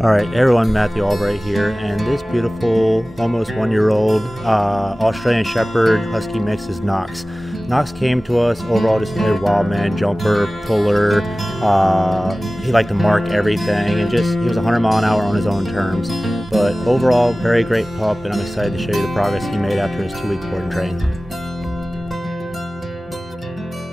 All right, everyone, Matthew Albright here, and this beautiful, almost one-year-old uh, Australian Shepherd Husky mix is Nox. Nox came to us overall just a wild man, jumper, puller. Uh, he liked to mark everything, and just he was 100 mile an hour on his own terms. But overall, very great pup, and I'm excited to show you the progress he made after his two-week board and train.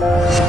Bye.